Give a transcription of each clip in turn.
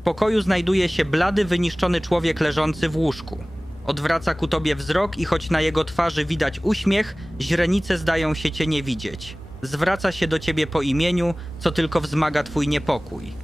W pokoju znajduje się blady, wyniszczony człowiek leżący w łóżku. Odwraca ku tobie wzrok i choć na jego twarzy widać uśmiech, źrenice zdają się cię nie widzieć. Zwraca się do ciebie po imieniu, co tylko wzmaga twój niepokój.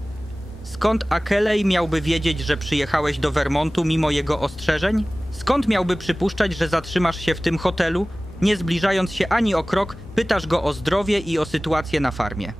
Skąd Akelej miałby wiedzieć, że przyjechałeś do Vermontu mimo jego ostrzeżeń? Skąd miałby przypuszczać, że zatrzymasz się w tym hotelu? Nie zbliżając się ani o krok, pytasz go o zdrowie i o sytuację na farmie.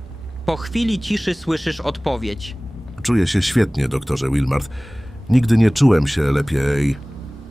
Po chwili ciszy słyszysz odpowiedź. Czuję się świetnie, doktorze Wilmart. Nigdy nie czułem się lepiej.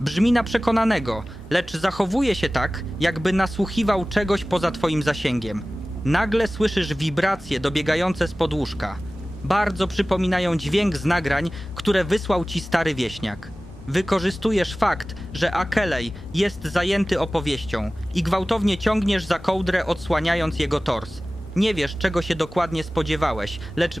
Brzmi na przekonanego, lecz zachowuje się tak, jakby nasłuchiwał czegoś poza twoim zasięgiem. Nagle słyszysz wibracje dobiegające z podłóżka. Bardzo przypominają dźwięk z nagrań, które wysłał ci stary wieśniak. Wykorzystujesz fakt, że Akelej jest zajęty opowieścią i gwałtownie ciągniesz za kołdrę, odsłaniając jego tors. Nie wiesz, czego się dokładnie spodziewałeś, lecz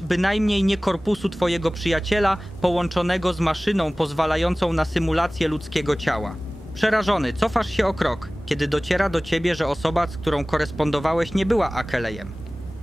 bynajmniej nie korpusu twojego przyjaciela połączonego z maszyną pozwalającą na symulację ludzkiego ciała. Przerażony, cofasz się o krok, kiedy dociera do ciebie, że osoba, z którą korespondowałeś, nie była Akelejem.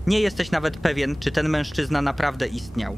Nie jesteś nawet pewien, czy ten mężczyzna naprawdę istniał.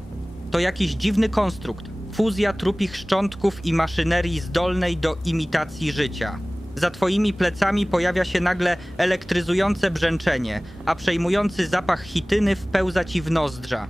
To jakiś dziwny konstrukt, fuzja trupich szczątków i maszynerii zdolnej do imitacji życia. Za twoimi plecami pojawia się nagle elektryzujące brzęczenie, a przejmujący zapach chityny wpełza ci w nozdrza.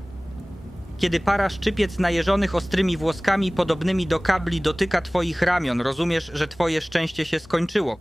Kiedy para szczypiec najeżonych ostrymi włoskami podobnymi do kabli dotyka twoich ramion, rozumiesz, że twoje szczęście się skończyło.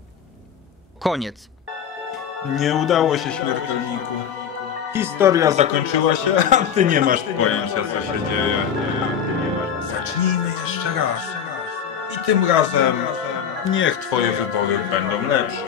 Koniec. Nie udało się śmiertelniku. Historia zakończyła się, a ty nie masz pojęcia, co się dzieje. Zacznijmy jeszcze raz. I tym razem niech twoje wybory będą lepsze.